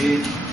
Amen.